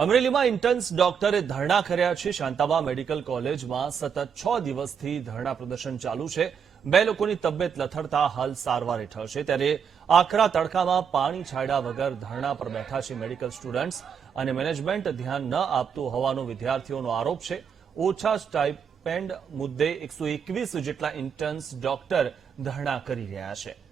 અમરેલીમાં ઇન્ટર્ન્સ ડોક્ટરે ધરણા કર્યા છે. શાંતાબા મેડિકલ કોલેજમાં સતત છ દિવસથી ધરણા પ્રદર્શન ચાલુ છે. બે લોકોની તબિયત લથડતા હાલ સારવાર હેઠળ છે. ત્યારે આકરા તડકામાં પાણી છાંયડા વગર ધરણા પર બેઠા છે મેડિકલ સ્ટુડન્ટ્સ અને મેનેજમેન્ટ ધ્યાન ન આપતું હોવાનો વિદ્યાર્થીઓનો આરોપ છે. ઓછા સ્ટાઇપેન્ડ મુદ્દે એકસો એકવીસ જેટલા ઇન્ટર્ન્સ ડોક્ટર ધરણા કરી રહ્યા છે.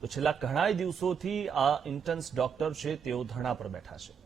તો છેલ્લા ઘણા દિવસોથી આ ઇન્ટર્ન્સ ડોક્ટર છે, તેઓ ધરણા પર બેઠા છે.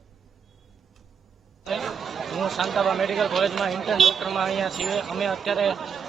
હું શાંતાબા મેડિકલ કોલેજમાં ઇન્ટર્ન ડૉક્ટરમાં અહીંયા છીએ. અમે અત્યારે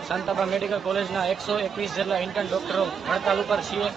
શાંતાબા મેડિકલ કોલેજના એકસો એકવીસ જેટલા ઇન્ટર્ન ડૉક્ટરો હડતાલ ઉપર છીએ.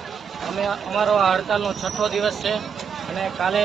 અમે અમારો આ હડતાલનો છઠ્ઠો દિવસ છે અને કાલે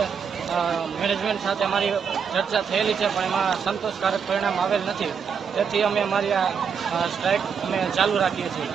મેનેજમેન્ટ સાથે અમારી ચર્ચા થયેલી છે, પણ એમાં સંતોષકારક પરિણામ આવેલ નથી. તેથી અમે અમારી આ સ્ટ્રાઇક અમે ચાલુ રાખીએ છીએ.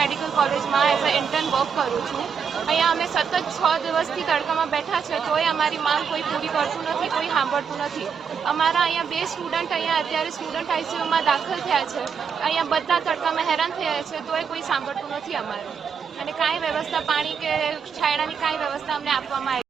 મેડિકલ કોલેજમાં એઝ અ ઇન્ટર્ન વર્ક કરું છું. અહીંયા અમે સતત છ દિવસથી તડકામાં બેઠા છે, તોય અમારી માંગ કોઈ પૂરી કરતું નથી. સાંભળતું નથી. અમારા અહીંયા બે સ્ટુડન્ટ અહીંયા અત્યારે સ્ટુડન્ટ આઈસીયુમાં દાખલ થયા છે. અહીંયા બધા તડકામાં હેરાન થયા છે તોય કોઈ સાંભળતું નથી અમારું. અને કાંઈ વ્યવસ્થા પાણી કે છાયડાની કાંઈ વ્યવસ્થા અમને આપવામાં આવી